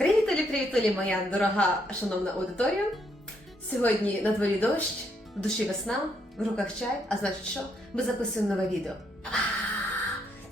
Привіт, привіт, моя дорога шановна аудиторія. Сьогодні на дворі дощ, в душі весна, в руках чай, а значить що? Ми записуємо нове відео.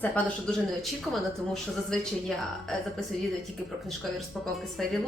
Це певно, що дуже неочікувано, тому що зазвичай я е, записую відео тільки про книжкові розпаковки з Фейрі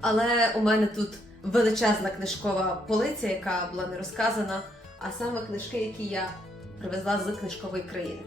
Але у мене тут величезна книжкова полиця, яка була не розказана, а саме книжки, які я привезла з книжкової країни.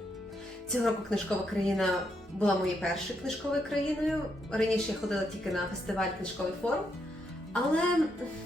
Цього року книжкова країна була моєю першою книжковою країною. Раніше я ходила тільки на фестиваль книжковий форум. Але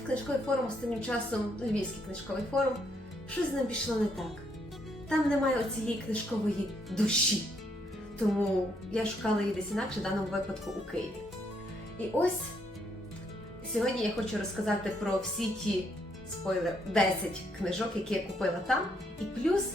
книжковий форум останнім часом, ну, Львівський книжковий форум, щось з ним пішло не так. Там немає оцієї книжкової душі. Тому я шукала її десь інакше, в даному випадку у Києві. І ось сьогодні я хочу розказати про всі ті спойлер 10 книжок, які я купила там, і плюс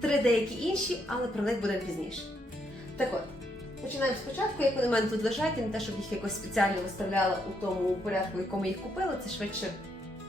три деякі інші, але про них буде пізніше. Так от, починаємо спочатку, як вони в мене тут лежать, і не те, щоб їх якось спеціально виставляла у тому порядку, в якому їх купила, це швидше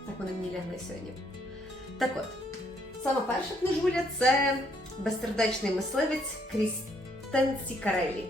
так вони мені лягли сьогодні. Так от, сама перша книжуля це безсердечний мисливець Крістенсі Карелі.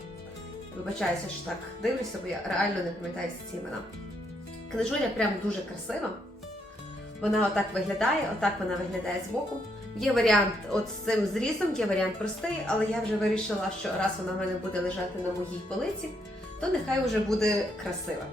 Вибачаюся, що так дивлюся, бо я реально не пам'ятаю всі ці імена. Книжуля прям дуже красива. Вона отак виглядає, отак вона виглядає збоку. Є варіант от з цим зрізом, є варіант простий, але я вже вирішила, що раз вона в мене буде лежати на моїй полиці, то нехай вже буде красива.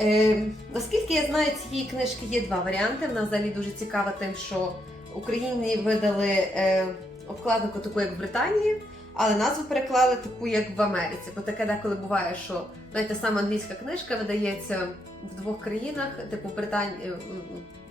Е, наскільки я знаю, цієї книжки є два варіанти. Вона взагалі дуже цікава тим, що Україні видали е, обкладинку таку, як в Британії, але назву переклали таку, як в Америці. Бо таке деколи буває, що навіть та сама англійська книжка видається в двох країнах, типу Британії,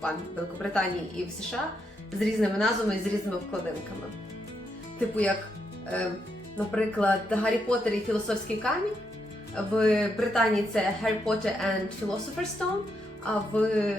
в Великобританії і в США, з різними назвами і з різними обкладинками. Типу, як, е, наприклад, Гаррі Поттер і Філософський камінь. В Британії це Harry Potter and Philosopher's Stone, а в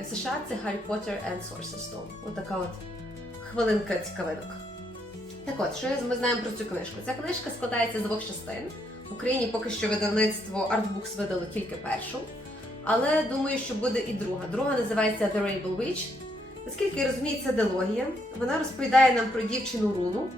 США це Harry Potter and Sorcerer's Stone. Отака от хвилинка цікавинок. Так от, що ми знаємо про цю книжку? Ця книжка складається з двох частин. В Україні поки що видавництво Artbooks видало тільки першу, але думаю, що буде і друга. Друга називається The Rainbow Witch. Наскільки я розумію, це дилогія. Вона розповідає нам про дівчину Руну,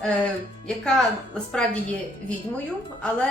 е, яка насправді є відьмою, але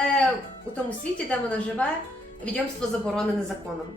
у тому світі, де вона живе, відьомство заборонене законом.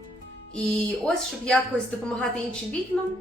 І ось, щоб якось допомагати іншим відьмам,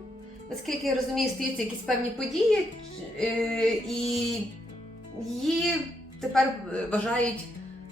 наскільки я розумію, стаються якісь певні події, е, і її тепер вважають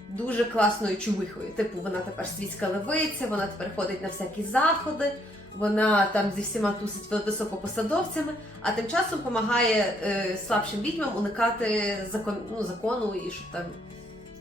дуже класною чувихою. Типу, вона тепер світська левиця, вона тепер ходить на всякі заходи, вона там зі всіма тусить високопосадовцями, а тим часом допомагає е, слабшим відьмам уникати закон, ну, закону і щоб там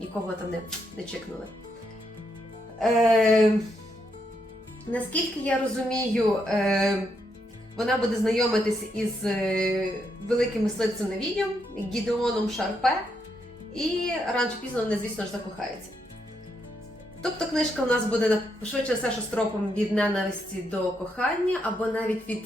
нікого там не, не чикнули. Е, наскільки я розумію, е, вона буде знайомитись із е, великим мисливцем невідьом Гідеоном Шарпе, і рано чи пізно вони, звісно ж, закохаються. Тобто книжка у нас буде швидше все, що стропом від ненависті до кохання, або навіть від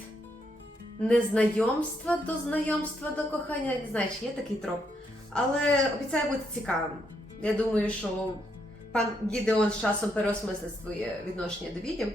незнайомства до знайомства до кохання. Не знаю, чи є такий троп. Але обіцяє бути цікавим. Я думаю, що пан Гідеон з часом переосмислить своє відношення до відьом,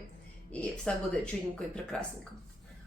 і все буде чудненько і прекрасненько.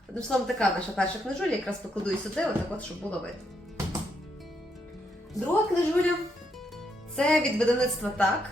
Одним словом, така наша перша книжуля, якраз покладу її сюди, отак от, щоб було видно. Друга книжуля це від видавництва так.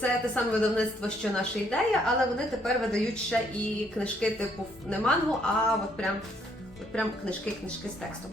Це те саме видавництво, що наша ідея, але вони тепер видають ще і книжки типу не мангу, а от прям, от прям книжки, книжки з текстом.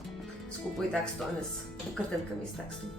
З купою тексту, а не з картинками з текстом.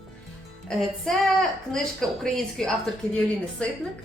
Е, Це книжка української авторки Віоліни Ситник.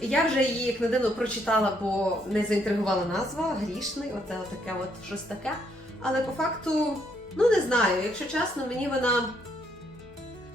Я вже її як не дивно прочитала, бо не заінтригувала назва грішний, оце таке от щось таке. Але по факту, ну не знаю, якщо чесно, мені вона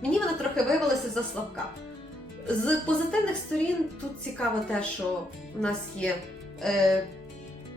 мені вона трохи виявилася за слабка. З позитивних сторін тут цікаво те, що в нас є е,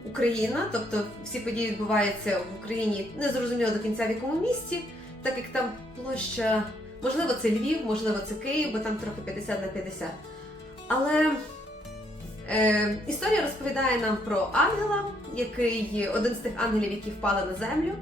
Україна, тобто всі події відбуваються в Україні незрозуміло до кінця в якому місці, так як там площа, можливо, це Львів, можливо, це Київ, бо там трохи 50 на 50. Але е, історія розповідає нам про ангела, який один з тих ангелів, які впали на землю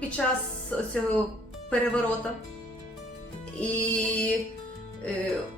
під час цього переворота. І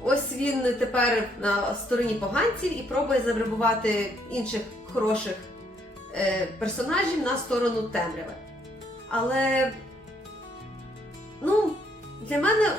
Ось він тепер на стороні поганців і пробує завербувати інших хороших е, персонажів на сторону темряви. Але ну, для мене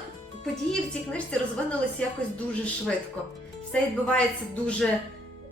події в цій книжці розвинулися якось дуже швидко. Все відбувається дуже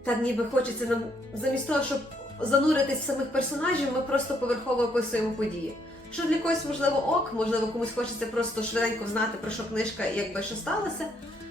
так ніби хочеться нам замість того, щоб зануритись в самих персонажів, ми просто поверхово описуємо події. Що для когось можливо ок, можливо, комусь хочеться просто швиденько знати про що книжка і якби що сталося.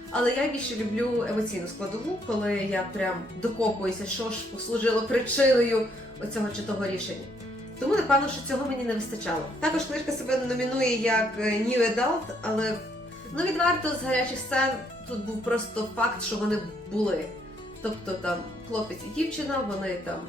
Але я більше люблю емоційну складову, коли я прям докопуюся, що ж послужило причиною оцього чи того рішення. Тому напевно, що цього мені не вистачало. Також книжка себе номінує як е, New Adult, але ну відверто з гарячих сцен тут був просто факт, що вони були. Тобто там хлопець і дівчина, вони там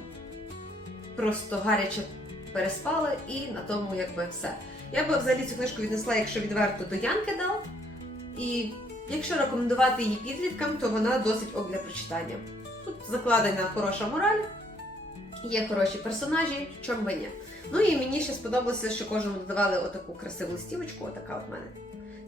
просто гаряче переспали і на тому якби все. Я би взагалі цю книжку віднесла, якщо відверто до Adult. І якщо рекомендувати її підліткам, то вона досить ок для прочитання. Тут закладена хороша мораль, є хороші персонажі, чом би ні. Ну і мені ще сподобалося, що кожному додавали отаку красиву листівочку, отака от мене.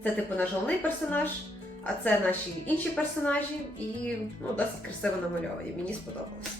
Це типу наш головний персонаж, а це наші інші персонажі, і ну, досить красиво намальовані. Мені сподобалось.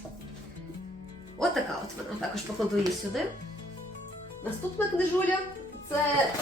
От от вона. Також покладу її сюди. Наступна книжуля це.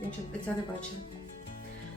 Нічого цього не бачили.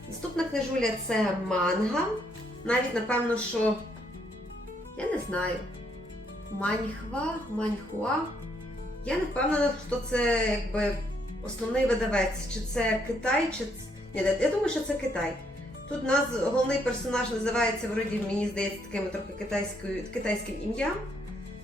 Наступна книжуля це манга. Навіть напевно, що я не знаю. Маньхва, маньхуа. Я не впевнена, що це якби основний видавець. Чи це Китай, чи. Ні, я думаю, що це Китай. Тут нас головний персонаж називається, вроді, мені здається, таким трохи китайською, китайським ім'ям.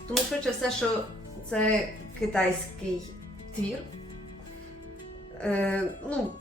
Тому швидше все, що це китайський твір. Е, ну,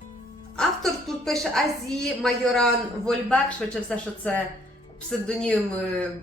автор тут пише Азії Майоран Вольбек, швидше все, що це псевдонім е,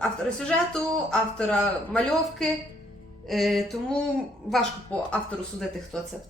автора сюжету, автора мальовки. Е, тому важко по автору судити, хто це.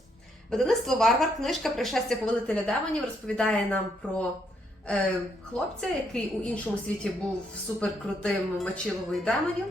Видавництво Варвар, книжка Пришестя повелителя демонів розповідає нам про е, хлопця, який у іншому світі був суперкрутим мочиловою демонів.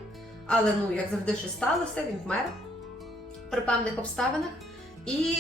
Але ну, як завжди, щось сталося, він вмер при певних обставинах і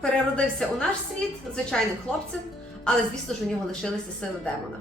переродився у наш світ звичайним хлопцем, але звісно ж у нього лишилися сили демона.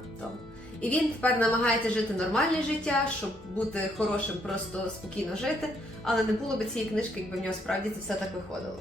І він тепер намагається жити нормальне життя, щоб бути хорошим, просто спокійно жити. Але не було б цієї книжки, якби в нього справді це все так виходило.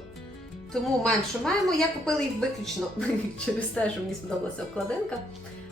Тому маємо, що маємо. Я купила їх виключно через те, що мені сподобалася обкладинка.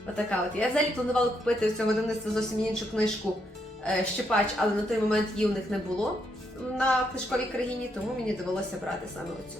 Отака от. Я взагалі планувала купити в цього видавництва зовсім іншу книжку е, Щепач, але на той момент її у них не було на книжковій країні, тому мені довелося брати саме оцю.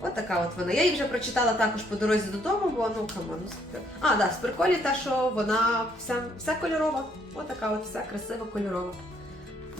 От така от вона. Я її вже прочитала також по дорозі додому, бо ну камон. ну, А, да, з приколі та, що вона вся, вся кольорова. От така от вся красива кольорова.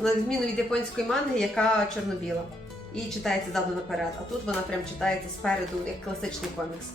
На відміну від японської манги, яка чорно-біла. І читається ззаду наперед. А тут вона прям читається спереду, як класичний комікс.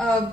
Е,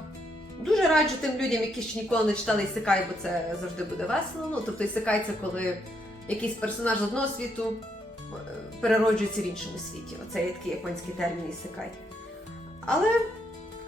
дуже раджу тим людям, які ще ніколи не читали Ісекай, бо це завжди буде весело. Ну, тобто Ісекай це коли якийсь персонаж з одного світу перероджується в іншому світі. Оце є такий японський термін Ісекай. Але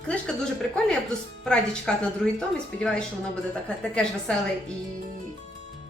книжка дуже прикольна, я буду справді чекати на другий том і сподіваюся, що воно буде таке, таке ж веселе і.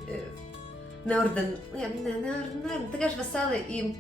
е, Неорден... Не, не, не, не, таке ж веселе і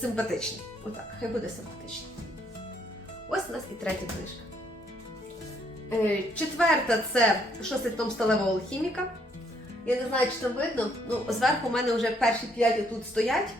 симпатичне. Отак, хай буде симпатичне. Ось у нас і третя книжка. Е, Четверта це шостий том сталевого алхіміка. Я не знаю, чи там видно. Ну, зверху у мене вже перші п'ять тут стоять.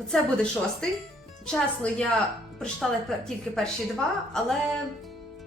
Оце буде шостий. Чесно, я прочитала тільки перші два, але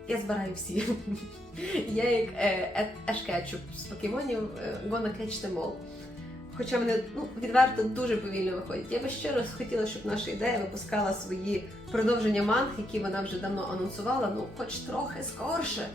я збираю всі. Я як е, Еш Кетчуп з покемонів е, Gonna Catch Them All. Хоча вони ну, відверто дуже повільно виходять. Я би ще раз хотіла, щоб наша ідея випускала свої продовження манг, які вона вже давно анонсувала, ну хоч трохи скорше.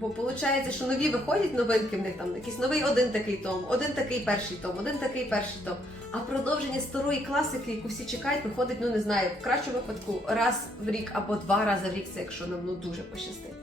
Бо виходить, що нові виходять новинки в них там якийсь новий один такий том, один такий перший том, один такий перший том. А продовження старої класики, яку всі чекають, виходить, ну не знаю, в кращому випадку раз в рік або два рази в рік, це якщо нам ну дуже пощастить.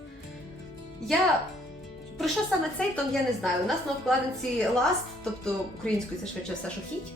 Я про що саме цей том, я не знаю. У нас на обкладинці Last, тобто українською це швидше все, що хіть.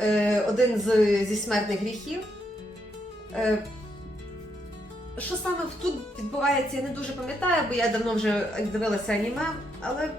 Е, один з, зі смертних гріхів. Що саме тут відбувається, я не дуже пам'ятаю, бо я давно вже дивилася аніме, але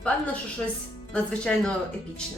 впевнена, що щось надзвичайно епічне.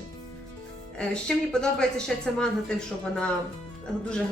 Е, Ще мені подобається ще ця манга, тим, що вона дуже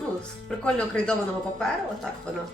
ну, з прикольно крейдованого паперу, отак вона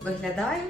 виглядає.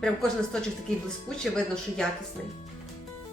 Прям кожен листочок такий блискучий, видно, що якісний.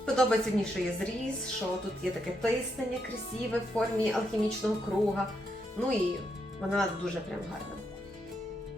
Подобається мені, що є зріз, що тут є таке тиснення красиве в формі алхімічного круга. Ну і вона дуже прям гарна.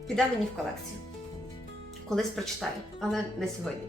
Піде мені в колекцію. Колись прочитаю, але не сьогодні.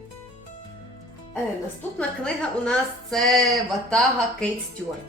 Е, наступна книга у нас це Ватага Кейт Стюарт.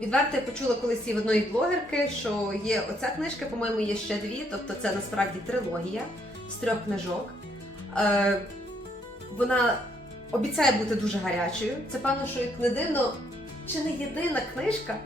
Відверто я почула колись в одної блогерки, що є оця книжка, по-моєму, є ще дві, тобто це насправді трилогія з трьох книжок. Е, вона обіцяє бути дуже гарячою. Це певно, що як не дивно, чи не єдина книжка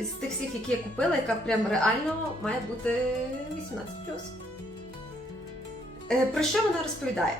з тих всіх, які я купила, яка прям реально має бути 18+. Е, Про що вона розповідає?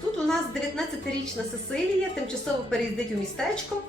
Тут у нас 19-річна Сесилія тимчасово переїздить у містечко,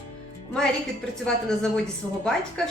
має рік відпрацювати на заводі свого батька,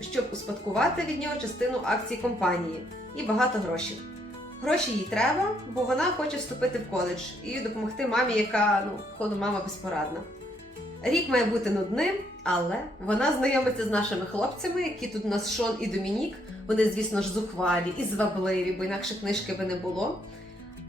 щоб, успадкувати від нього частину акцій компанії і багато грошей. Гроші їй треба, бо вона хоче вступити в коледж і допомогти мамі, яка, ну, походу, мама безпорадна. Рік має бути нудним, але вона знайомиться з нашими хлопцями, які тут у нас Шон і Домінік. Вони, звісно ж, зухвалі і звабливі, бо інакше книжки би не було.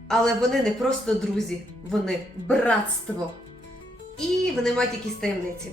Але вони не просто друзі, вони братство. І вони мають якісь таємниці.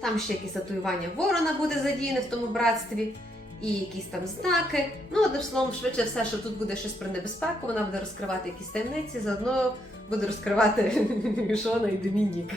Там ще якісь татуювання ворона буде задіяне в тому братстві, і якісь там знаки. Ну, одним словом, швидше все, що тут буде щось про небезпеку, вона буде розкривати якісь таємниці, заодно буде розкривати Шона і Домініка.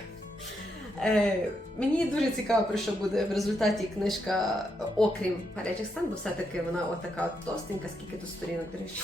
Е, мені дуже цікаво, про що буде в результаті книжка, окрім гарячих сцен, бо все-таки вона отака от товстенька, скільки тут сторінок, речі.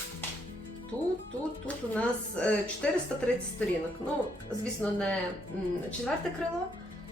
Тут, тут, тут у нас е, 430 сторінок. Ну, звісно, не четверте крило,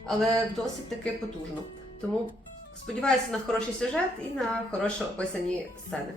але досить таки потужно. Тому сподіваюся на хороший сюжет і на хорошо описані сцени.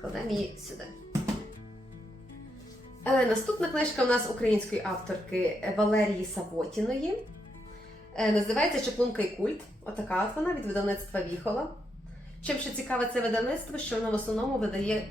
Кладемо її сюди. Е, Наступна книжка у нас української авторки Валерії Саботіної. Е, Називається Чаклунка і культ. Отака от вона від видавництва Віхола. Чим ще цікаве це видавництво, що воно в основному видає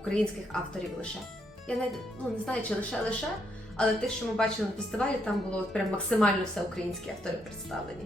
українських авторів лише. Я навіть ну, не знаю, чи лише лише, але тих, що ми бачили на фестивалі, там було прям максимально все українські автори представлені.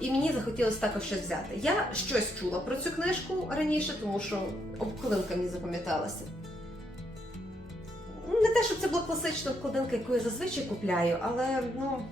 І мені захотілося також щось взяти. Я щось чула про цю книжку раніше, тому що обкладинка мені запам'яталася. Не те, щоб це була класична обкладинка, яку я зазвичай купляю, але ну,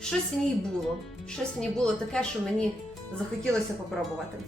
щось в ній було. Щось в ній було таке, що мені захотілося попробувати.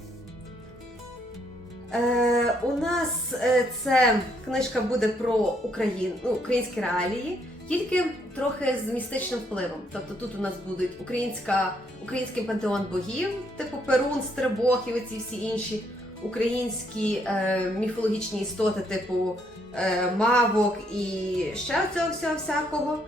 Е, у нас е, це книжка буде про Україн, ну, українські реалії, тільки трохи з містичним впливом. Тобто тут у нас будуть українська, український пантеон богів, типу Перун, Стрибог і оці всі інші українські е, міфологічні істоти, типу е, мавок і ще цього всього всякого.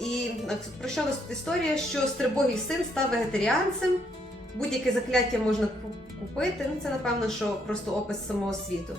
І е, про що нас тут історія, що Стрибогів син став вегетаріанцем, будь-яке закляття можна купити. Ну, це напевно, що просто опис самого світу.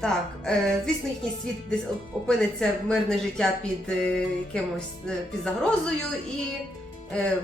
Так, е, звісно, їхній світ десь опиниться в мирне життя під е, якимось під загрозою, і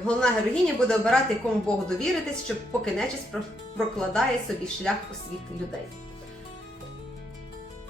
головна героїня буде обирати, якому Богу довіритись, щоб поки нечисть прокладає собі шлях у світ людей.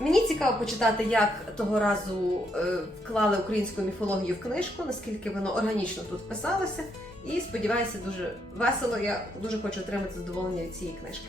Мені цікаво почитати, як того разу е, вклали українську міфологію в книжку, наскільки воно органічно тут вписалося. І сподіваюся, дуже весело. Я дуже хочу отримати задоволення від цієї книжки.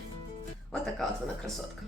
Отака от вона красотка.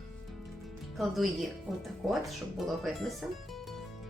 Кладу її отак от, щоб було виднося.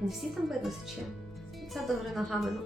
Не всі там виднося чи? Це добре ногами. ну.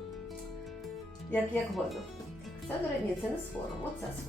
Як, як годно. Це до ні, це не з форум, оце з.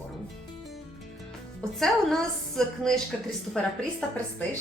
Оце у нас книжка Крістофера Пріста Престиж.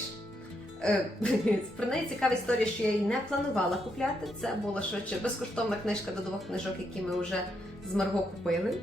Е, Про неї цікава історія, що я її не планувала купляти. Це була швидше безкоштовна книжка до двох книжок, які ми вже з Марго купили.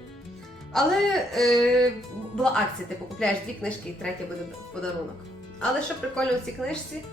Але е, була акція, типу купляєш дві книжки і третя буде подарунок. Але що прикольно в цій книжці,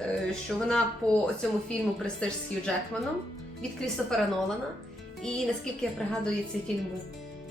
е, що вона по цьому фільму Престиж з Хью Джекманом від Крістофера Нолана. І наскільки я пригадую, цей фільм був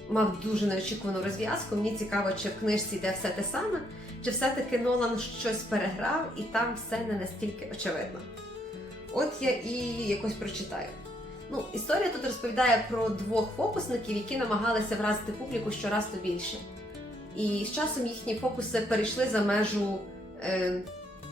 мав дуже неочікувану розв'язку. Мені цікаво, чи в книжці йде все те саме, чи все-таки Нолан щось переграв, і там все не настільки очевидно. От я і якось прочитаю. Ну, історія тут розповідає про двох фокусників, які намагалися вразити публіку щораз то більше. І з часом їхні фокуси перейшли за межу, е,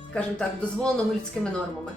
скажімо так, дозволеного людськими нормами.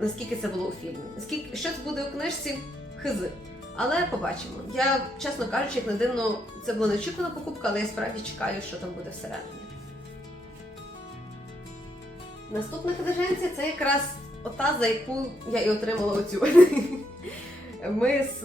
Наскільки це було у фільмі? Наскільки що це буде у книжці? Хизи. Але побачимо. Я, чесно кажучи, як не дивно, це була неочікувана покупка, але я справді чекаю, що там буде всередині. Наступна книженця це якраз ота, за яку я і отримала оцю. Ми з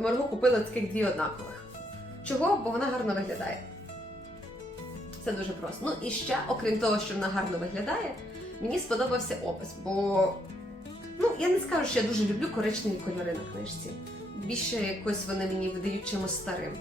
Марго купили таких дві однакових. Чого? Бо вона гарно виглядає. Це дуже просто. Ну і ще, окрім того, що вона гарно виглядає, мені сподобався опис, бо Ну, я не скажу, що я дуже люблю коричневі кольори на книжці. Більше якось вони мені видають чимось старим.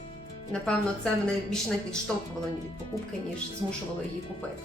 Напевно, це мене більше навіть відштовхувало від покупки, ніж змушувало її купити.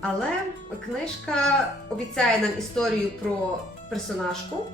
Але книжка обіцяє нам історію про персонажку,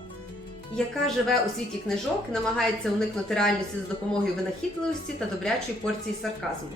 яка живе у світі книжок, намагається уникнути реальності за допомогою винахідливості та добрячої порції сарказму.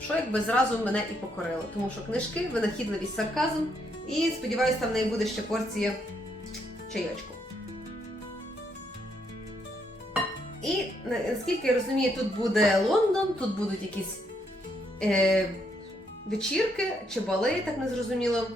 Що якби зразу мене і покорило, тому що книжки, винахідливість, сарказм, і сподіваюся, там в неї буде ще порція чайочку. І наскільки я розумію, тут буде Лондон, тут будуть якісь е, вечірки чи бали, так не зрозуміло.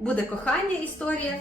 Буде кохання історія.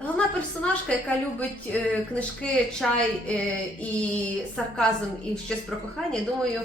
Головна персонажка, яка любить е, книжки, чай е, і сарказм, і щось про кохання, я думаю,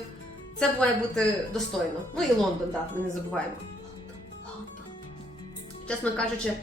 це має бути достойно. Ну і Лондон, так, ми не забуваємо. Лондон, Лондон. Чесно кажучи,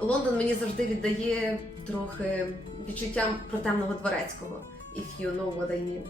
Лондон мені завжди віддає трохи відчуттям про темного дворецького, if you know what I mean.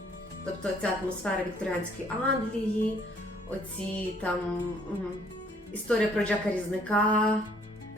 Тобто ця атмосфера вікторіанської Англії, оці там історія про Джака Різника,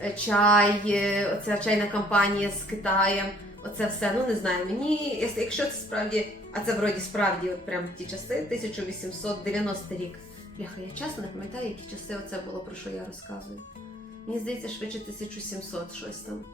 е, чай, е, оця чайна кампанія з Китаєм. Оце все, ну не знаю. Мені, якщо- це справді, а це вроді справді, от прям ті часи, 1890 рік. Бляха, я чесно не пам'ятаю, які часи оце було, про що я розказую. Мені здається, швидше 1700 щось там.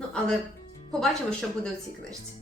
Ну, але побачимо, що буде у цій книжці.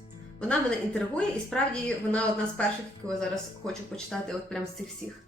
Вона мене інтригує, і справді вона одна з перших, яку я зараз хочу почитати, от прям з цих всіх.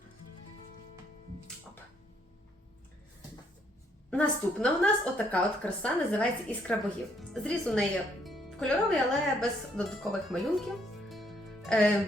Оп. Наступна у нас отака от краса, називається Іскра богів. Зріз у неї кольоровий, але без додаткових малюнків. Е,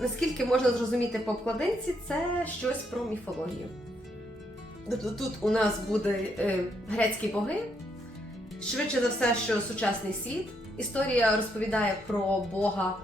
наскільки можна зрозуміти по обкладинці, це щось про міфологію. Тобто тут у нас буде е, грецькі боги, швидше за все, що сучасний світ. Історія розповідає про Бога,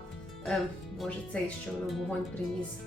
е, Боже, цей, що вогонь приніс,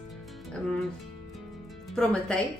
ем, Прометей.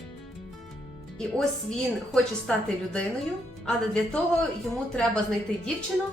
І ось він хоче стати людиною, але для того йому треба знайти дівчину,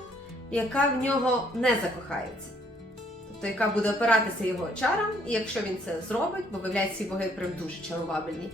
яка в нього не закохається. Тобто, яка буде опиратися його чарам, і якщо він це зробить, бо виявляється, ці боги прям дуже чаровабельні.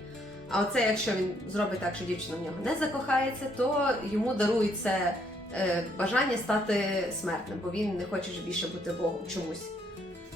А оце, якщо він зробить так, що дівчина в нього не закохається, то йому дарують це е, бажання стати смертним, бо він не хоче більше бути Богом чомусь.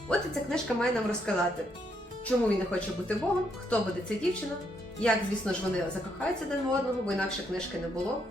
От і ця книжка має нам розказати, чому він не хоче бути Богом, хто буде ця дівчина, як, звісно ж, вони закохаються один в одного, бо інакше книжки не було.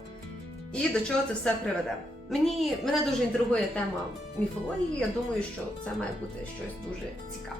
І до чого це все приведе. Мені мене дуже інтригує тема міфології. Я думаю, що це має бути щось дуже цікаве.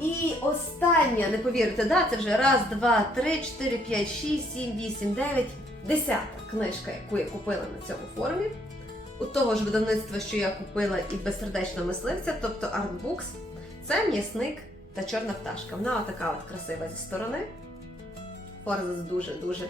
І остання, не повірите, да, це вже раз, два, три, чотири, п'ять, шість, сім, вісім, дев'ять, десята книжка, яку я купила на цьому форумі. У того ж видавництва, що я купила і безсердечного мисливця, тобто Artbooks, це м'ясник та чорна пташка. Вона отака от красива зі сторони. Форзас дуже-дуже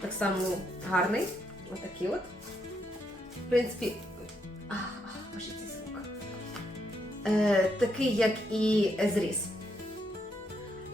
так само гарний. Отакий от. В принципі, а, а, цей звук. Е, такий, як і зріз.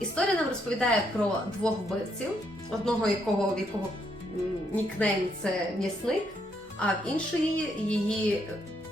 Історія нам розповідає про двох вбивців, одного якого в якого нікнейм це м'ясник, а в іншої її,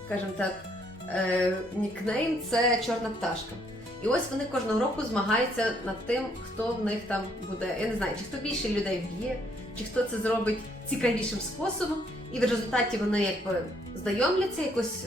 скажімо так, е, нікнейм це чорна пташка. І ось вони кожного року змагаються над тим, хто в них там буде. Я не знаю, чи хто більше людей б'є, чи хто це зробить цікавішим способом. І в результаті вони якби знайомляться якось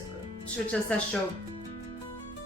швидше все, що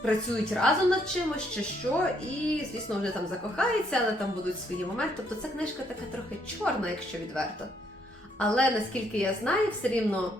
працюють разом над чимось чи що, і, звісно, вони там закохаються, але там будуть свої моменти. Тобто ця книжка така трохи чорна, якщо відверто. Але наскільки я знаю, все рівно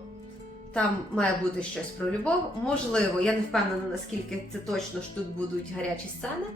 там має бути щось про любов. Можливо, я не впевнена, наскільки це точно що тут будуть гарячі сцени.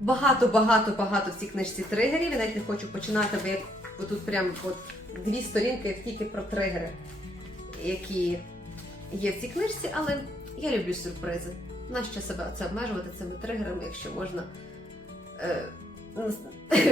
Багато, багато, багато в цій книжці тригерів. Я навіть не хочу починати, бо як бо тут прям от дві сторінки, як тільки про тригери, які є в цій книжці, але я люблю сюрпризи. Нащо себе це обмежувати цими тригерами, якщо можна е,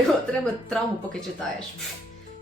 отримати травму, поки читаєш.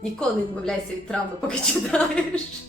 Ніколи не відмовляйся від травми, поки читаєш.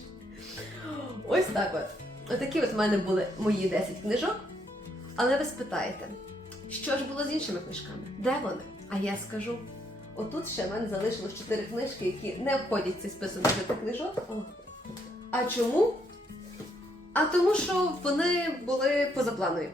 Ось так от. Отакі от в мене були мої 10 книжок. Але ви спитаєте, що ж було з іншими книжками? Де вони? А я скажу: отут ще в мене залишилось 4 книжки, які не входять в цей список 10 книжок. О. А чому? А тому, що вони були позапланові.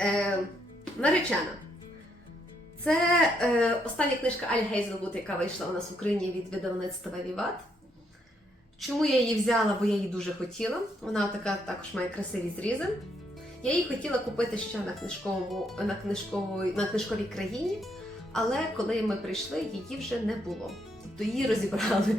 Е, наречена. Це е, остання книжка Алі Гейзелвуд, яка вийшла у нас в Україні від видавництва Віват. Чому я її взяла? Бо я її дуже хотіла. Вона така також має красиві зрізи. Я її хотіла купити ще на книжковому на книжковій, на книжковій країні, але коли ми прийшли, її вже не було. Тобто її розібрали.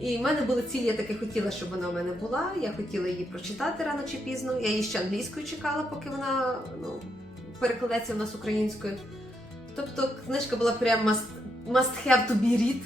І в мене були цілі, я таки хотіла, щоб вона в мене була. Я хотіла її прочитати рано чи пізно. Я її ще англійською чекала, поки вона ну, перекладеться в нас українською. Тобто книжка була прям must, must have to be read.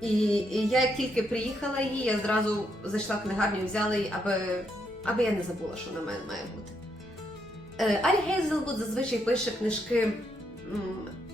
І, і я тільки приїхала її, я зразу зайшла в книгарню взяла її, аби, аби я не забула, що вона має, має бути. Е, Алі Гейзелвуд зазвичай пише книжки,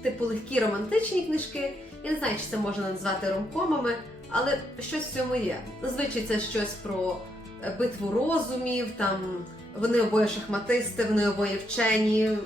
типу легкі романтичні книжки. Я не знаю, чи це можна назвати ромкомами, але щось в цьому є. Зазвичай це щось про е, битву розумів, там вони обоє шахматисти, вони обоє вчені, м,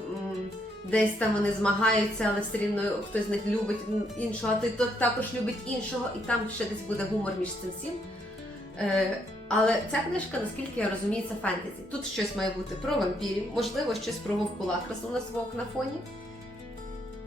десь там вони змагаються, але все рівно хтось з них любить іншого, а той то також любить іншого, і там ще десь буде гумор між цим всім. Е, але ця книжка, наскільки я розумію, це фентезі. Тут щось має бути про вампірів, можливо, щось про вовкула красу на фоні.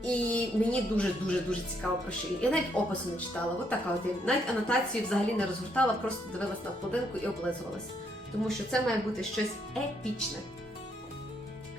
І мені дуже дуже цікаво про що. Я навіть опису не читала. От така от. я Навіть анотацію взагалі не розгортала, просто дивилась на обкладинку і облизувалась. Тому що це має бути щось епічне.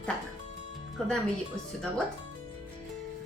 Так, кладемо її ось сюди. От.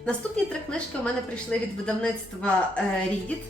Наступні три книжки у мене прийшли від видавництва е, Рідіт.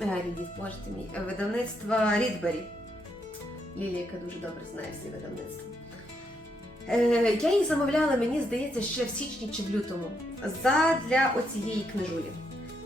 Е, Рідіт, боже мій, е, видавництва Рідбері. Лілія, дуже добре знає всі видавництва. Е, я її замовляла, мені здається, ще в січні чи в лютому. Задля оцієї книжулі.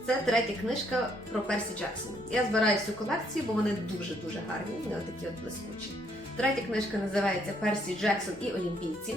Це третя книжка про Персі Джексона. Я збираю всю колекцію, бо вони дуже-дуже гарні, вони такі от блискучі. Третя книжка називається Персі Джексон і Олімпійці.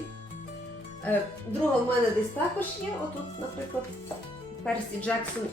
Е, Друга в мене десь також є. Отут, наприклад, Персі Джексон.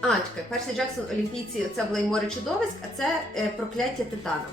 А, чекай, Персі Джексон Олімпійці це була і море чудовиськ, а це е, прокляття Титана.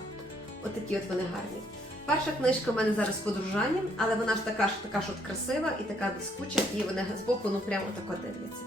От от вони гарні. Перша книжка в мене зараз з подружанням, але вона ж така ж така ж от красива і така блискуча, і вони збоку ну прямо тако дивляться.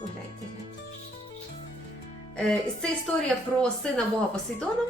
Ну, гляньте, гляньте. Е, це історія про сина Бога Посейдона.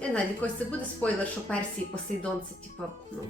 Я не для це буде спойлер, що Персій Посейдон це типа, ну.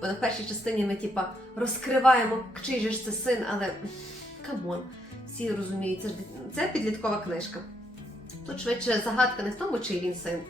Бо на першій частині ми типа розкриваємо, чий же ж це син, але камон, всі розуміють, це ж це підліткова книжка. Тут швидше загадка не в тому, чий він син,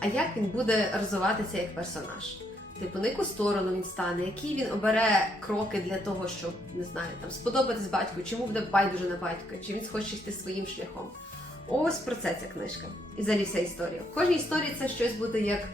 а як він буде розвиватися як персонаж. Типу, на яку сторону він стане, які він обере кроки для того, щоб не знаю, там сподобатись батьку, чому буде байдуже на батька, чи він схоче йти своїм шляхом. Ось про це ця книжка. І взагалі вся історія. В кожній історії це щось буде як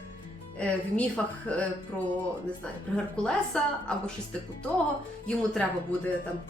в міфах е, про не знаю, про Геркулеса або щось типу того. Йому треба буде там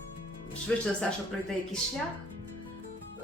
швидше за все, щоб пройти якийсь шлях,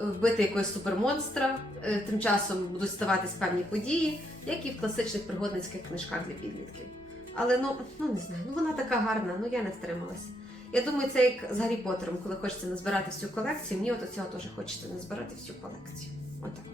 е, вбити якогось супермонстра. Е, Тим часом будуть ставатись певні події, як і в класичних пригодницьких книжках для підлітків. Але ну, ну не знаю, ну вона така гарна, ну я не втрималася. Я думаю, це як з Гаррі Поттером, коли хочеться назбирати всю колекцію, мені от цього теж хочеться назбирати всю колекцію. Отак.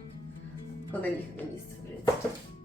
Коли їх на місце, в принципі.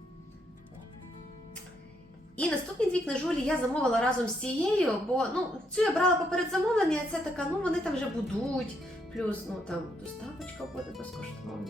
І наступні дві книжулі я замовила разом з цією, бо ну, цю я брала поперед замовлення, а це така, ну вони там вже будуть. Плюс, ну там доставочка буде безкоштовно.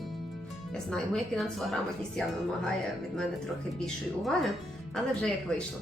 Я знаю, моя фінансова грамотність явно вимагає від мене трохи більшої уваги, але вже як вийшло.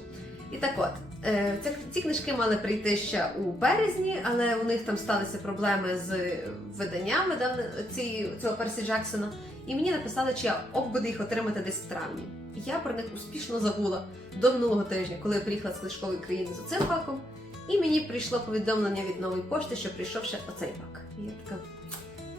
І так от, е, ці книжки мали прийти ще у березні, але у них там сталися проблеми з виданням видавни- ці- цього Персі Джексона. І мені написали, чи я об буду їх отримати десь в травні. Я про них успішно забула до минулого тижня, коли я приїхала з книжкової країни з оцим паком. І мені прийшло повідомлення від нової пошти, що прийшов ще оцей пак. І я така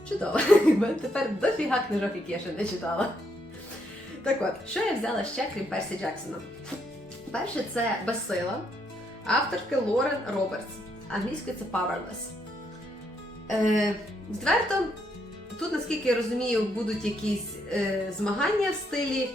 чудово. Тепер дофіга книжок, які я ще не читала. Так от, що я взяла ще, крім Персі Джексона? Перше це Безсила, авторки Лорен Робертс. Англійською це Powerless. Е, Зверто, тут, наскільки я розумію, будуть якісь е, змагання в стилі.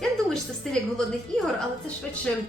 Я не думаю, що це як голодних ігор, але це швидше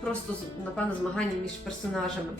просто, напевно, змагання між персонажами.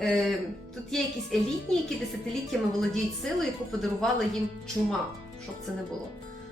Е, тут є якісь елітні, які десятиліттями володіють силою, яку подарувала їм чума, щоб це не було.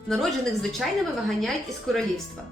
Народжених звичайними виганяють із королівства.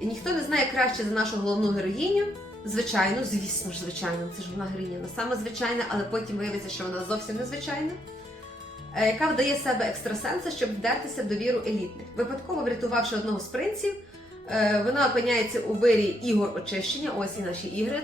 І ніхто не знає краще за нашу головну героїню. Звичайно, звісно ж, звичайно, це ж вона героїня, вона саме звичайна, але потім виявиться, що вона зовсім незвичайна. Е, Яка вдає себе екстрасенса, щоб вдертися в довіру елітних. Випадково врятувавши одного з принців, е, вона опиняється у вирі ігор очищення. Ось і наші ігри,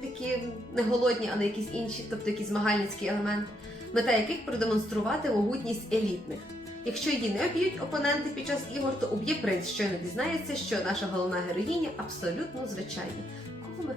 такі не голодні, але якісь інші, тобто якийсь змагальницький елемент, мета яких продемонструвати могутність елітних. Якщо її не об'ють опоненти під час ігор, то уб'є принц, щойно дізнається, що наша головна героїня абсолютно звичайна.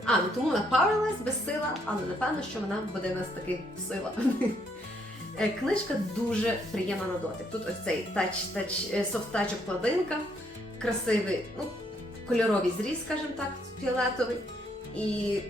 А, ну тому вона powerless, безсила, але напевно, що вона буде нас таки сила. Е, Книжка дуже приємна на дотик. Тут ось цей тач, тач, е, софт-тач обкладинка, красивий, ну, кольоровий зріз, скажімо так, фіолетовий. І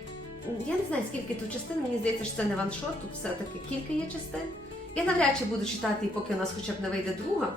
я не знаю, скільки тут частин, мені здається, що це не ваншот, тут все-таки кілька є частин. Я навряд чи буду читати поки у нас хоча б не вийде друга.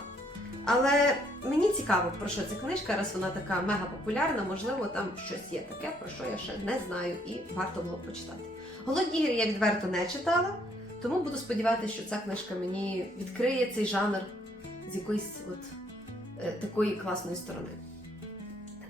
Але мені цікаво, про що ця книжка, раз вона така мега популярна, можливо, там щось є таке, про що я ще не знаю, і варто було почитати. Голодні ігри я відверто не читала, тому буду сподіватися, що ця книжка мені відкриє цей жанр з якоїсь от е, такої класної сторони.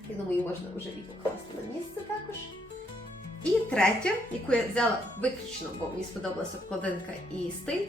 Я думаю, можна вже і покласти на місце також. І третя, яку я взяла виключно, бо мені сподобалася обкладинка і стиль,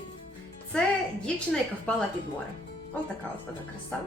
це дівчина, яка впала під море. Ось така от вона краса.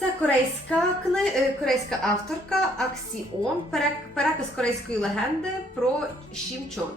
Це корейська кни... е, корейська авторка Аксіо, перек- переказ корейської легенди про Шімчон,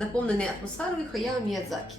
наповнений атмосферою Хаяо Міядзакі.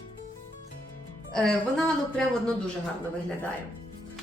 Е, Вона ну прямо ну, дуже гарно виглядає.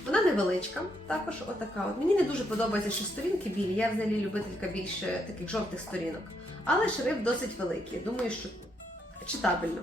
Вона невеличка, також отака. От. Мені не дуже подобається, що сторінки білі. Я взагалі любителька більше таких жовтих сторінок. Але шрифт досить великий. Думаю, що читабельно.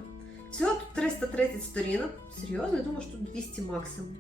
Всього тут 330 сторінок. Серйозно, я думаю, що тут 200 максимум.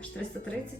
Аж 330.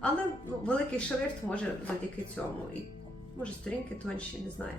Але ну, великий шрифт може завдяки цьому. І може сторінки тонші, не знаю.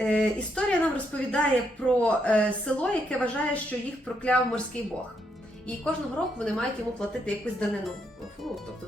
Е, історія нам розповідає про е, село, яке вважає, що їх прокляв морський бог. І кожного року вони мають йому платити якусь данину. Ну, тобто,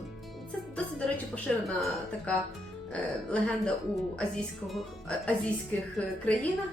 це досить, до речі, поширена така е, легенда у азійського, азійських країнах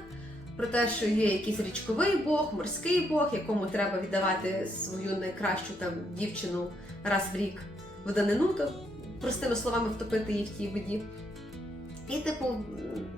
про те, що є якийсь річковий бог, морський бог, якому треба віддавати свою найкращу там дівчину раз в рік в данину, то простими словами втопити її в тій воді. І, типу,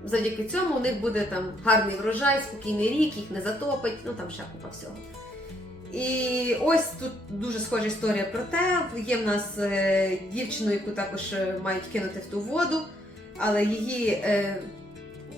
завдяки цьому у них буде там гарний врожай, спокійний рік, їх не затопить, ну там ще купа всього. І ось тут дуже схожа історія про те. Є в нас е, дівчину, яку також е, мають кинути в ту воду, але її е,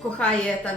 кохає там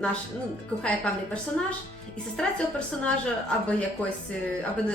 наш, ну, кохає певний персонаж, і сестра цього персонажа, аби якось, е, аби не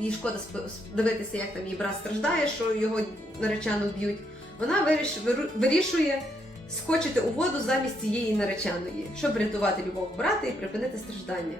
їй шкода дивитися, як там її брат страждає, що його наречану б'ють. Вона вирішує скочити у воду замість цієї наречаної, щоб врятувати любов брата і припинити страждання.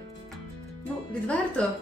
Ну, відверто,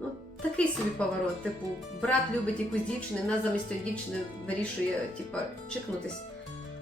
ну, такий собі поворот. Типу, брат любить якусь дівчину, вона замість тої дівчини вирішує, типа, чикнутись.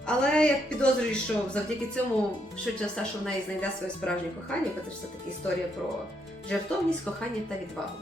Але я підозрюю, що завдяки цьому швидше все, що в неї знайде своє справжнє кохання, бо це ж все-таки історія про жертовність, кохання та відвагу.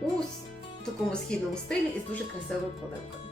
У такому східному стилі і з дуже красивою обкладинкою.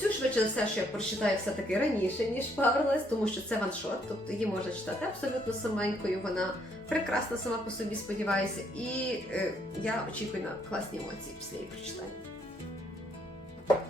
Цю швидше за все, що я прочитаю все-таки раніше, ніж Powerless, тому що це ваншот, тобто її можна читати абсолютно саменькою, вона прекрасна сама по собі, сподіваюся, і е, я очікую на класні емоції після її прочитання.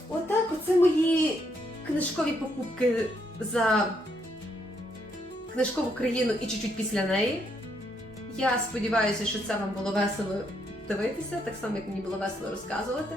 Отак, оце мої книжкові покупки за книжкову країну і чуть-чуть після неї. Я сподіваюся, що це вам було весело дивитися, так само, як мені було весело розказувати.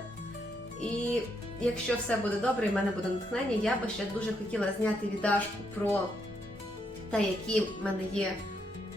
І якщо все буде добре і в мене буде натхнення, я би ще дуже хотіла зняти віддашку про те, які в мене є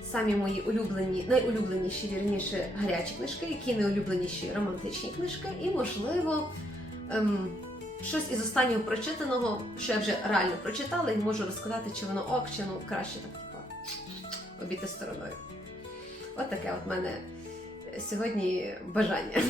самі мої улюблені, найулюбленіші, вірніше, гарячі книжки, які найулюбленіші романтичні книжки, і, можливо, ем, щось із останнього прочитаного, що я вже реально прочитала, і можу розказати, чи воно ок, чи ну краще так, типа, обійти стороною. От таке от мене сьогодні бажання.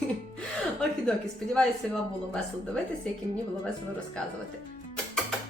Окідокі, сподіваюся, вам було весело дивитися, як і мені було весело розказувати.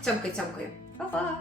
Цьомкою-цьомкою. Па-па!